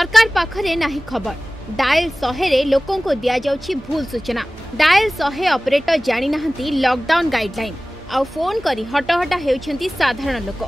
সরকার পাখে না খবর ডায়াল শহে লোক দিয়াযাচ্ছে ভুল সূচনা ডায়াল শহে অপরেটর জাঁ না লকডাউন গাইডলাইন আউ ফোন করে হটহটা হচ্ছেন সাধারণ লোক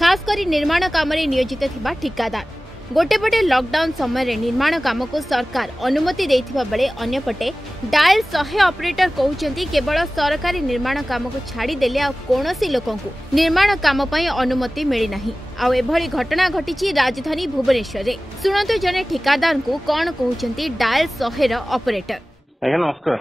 খাস করে নির্মাণ কামে নিয়োজিত ঠিকাদার ଗୋଟେ ପଟେ ଲକଡାଉନ ସମୟରେ ନିର୍ମାଣ କାମକୁ ସରକାର ଅନୁମତି ଦେଇଥିବା ବେଳେ ଅନ୍ୟପଟେ ଡାଏଲ ଶହେ ଅପରେଟର କହୁଛନ୍ତି କେବଳ ସରକାରୀ ନିର୍ମାଣ କାମକୁ ଛାଡ଼ିଦେଲେ ଆଉ କୌଣସି ଲୋକଙ୍କୁ ନିର୍ମାଣ କାମ ପାଇଁ ଅନୁମତି ମିଳିନାହିଁ ଆଉ ଏଭଳି ଘଟଣା ଘଟିଛି ରାଜଧାନୀ ଭୁବନେଶ୍ୱରରେ ଶୁଣନ୍ତୁ ଜଣେ ଠିକାଦାରଙ୍କୁ କ'ଣ କହୁଛନ୍ତି ଡାଏଲ ଶହେର ଅପରେଟର ଆଜ୍ଞା ନମସ୍କାର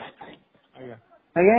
ଆଜ୍ଞା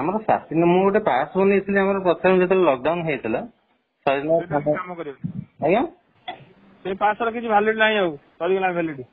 ଆମର ସାତ ଦିନ ମୁଁ ଗୋଟେ ପାସ୍ ବନେଇଥିଲି ଆମର ପ୍ରଥମେ ଯେତେବେଳେ ଲକଡାଉନ ହେଇଥିଲା ଆଜ୍ଞା ସେ ପାସର କିଛି ଭ୍ୟାଲିଡ ନାହିଁ ଆଉ ସରିଗଲା ଭ୍ୟାଲିଡ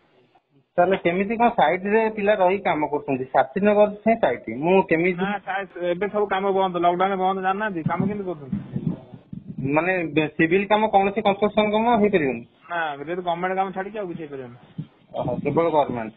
ତାହେଲେ କେମିତି କଣ ସାଇଟ୍ ରେ ପିଲା ରହି କାମ କରୁଛନ୍ତି ସାଥିନଗର ନଗର ସାଇଟ୍ ମୁଁ କେମିତି ଏବେ ସବୁ କାମ ବନ୍ଦ ଲକଡାଉନ ବନ୍ଦ ଜାଣିନାହାନ୍ତି କାମ କେମିତି କରୁଛନ୍ତି ମାନେ ସିଭିଲ କାମ କୌଣସି କନଷ୍ଟ୍ରକ୍ସନ କାମ ହେଇପାରିବନି ନା ଯେହେତୁ ଗଭର୍ଣ୍ଣମେଣ୍ଟ କାମ ଛାଡିକି ଆଉ କିଛି ହେଇପାରିବନି କେବଳ ଗଭର୍ଣ୍ଣମେଣ୍ଟ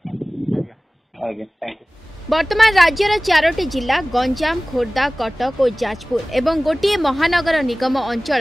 ଆଜ୍ଞା ଥ୍ୟାଙ୍କ ୟୁ বর্তমান রাজ্যর চারোটি জেলা গঞ্জাম খোর্ধা কটক ও যাজপুর এবং গোটিয়ে মহানগর নিগম অঞ্চল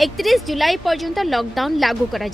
31 जुलाई पर्यंत लॉकडाउन लागू करा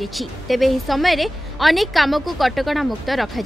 तेबे ही समय रे अनेक काम को कटक मुक्त रखा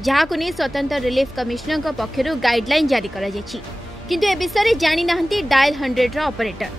जहाँ को नहीं स्वतंत्र रिलीफ कमिशनर पक्षर गाइडलैन जारी करा किंतु ए विषय जाणी ना डायल हंड्रेड रपरेटर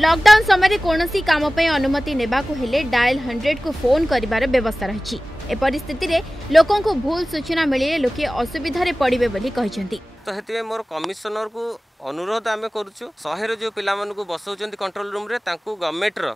लकडउन समय कौन कामपति नेबा को हेले डायल हंड्रेड को फोन करार व्यवस्था रही ଏ ପରିସ୍ଥିତିରେ ଲୋକଙ୍କୁ ଭୁଲ ସୂଚନା ମିଳିଲେ ଲୋକେ ଅସୁବିଧାରେ ପଡ଼ିବେ ବୋଲି କହିଛନ୍ତି ତ ସେଥିପାଇଁ ମୋର କମିଶନରକୁ ଅନୁରୋଧ ଆମେ କରୁଛୁ ଶହେରୁ ଯେଉଁ ପିଲାମାନଙ୍କୁ ବସାଉଛନ୍ତି କଣ୍ଟ୍ରୋଲ ରୁମ୍ରେ ତାଙ୍କୁ ଗଭର୍ଣ୍ଣମେଣ୍ଟର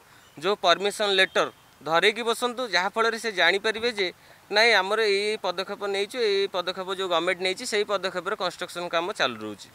ଯେଉଁ ପରମିସନ୍ ଲେଟର ଧରେଇକି ବସନ୍ତୁ ଯାହାଫଳରେ ସେ ଜାଣିପାରିବେ ଯେ ନାଇଁ ଆମର ଏଇ ପଦକ୍ଷେପ ନେଇଛୁ ଏଇ ପଦକ୍ଷେପ ଯେଉଁ ଗଭର୍ଣ୍ଣମେଣ୍ଟ ନେଇଛି ସେହି ପଦକ୍ଷେପରେ କନଷ୍ଟ୍ରକ୍ସନ୍ କାମ ଚାଲୁ ରହୁଛି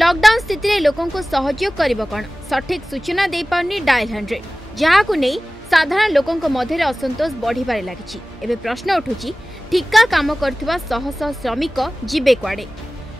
ଲକଡାଉନ ସ୍ଥିତିରେ ଲୋକଙ୍କୁ ସହଯୋଗ କରିବ କ'ଣ ସଠିକ୍ ସୂଚନା ଦେଇପାରୁନି ଡାଏଲ୍ ହଣ୍ଡ୍ରେଡ୍ ଯାହାକୁ ନେଇ ସାଧାରଣ ଲୋକଙ୍କ ମଧ୍ୟରେ ଅସନ୍ତୋଷ ବଢ଼ିବାରେ ଲାଗିଛି ଏବେ ପ୍ରଶ୍ନ ଉଠୁଛି ଠିକା କାମ କରୁଥିବା ଶହ ଶହ ଶ୍ରମିକ ଯିବେ କୁଆଡ଼େ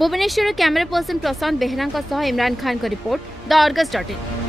ଭୁବନେଶ୍ୱର କ୍ୟାମେରା ପର୍ସନ ପ୍ରଶାନ୍ତ ବେହେରାଙ୍କ ସହ ଇମ୍ରାନ ଖାନଙ୍କ report the Argus dot in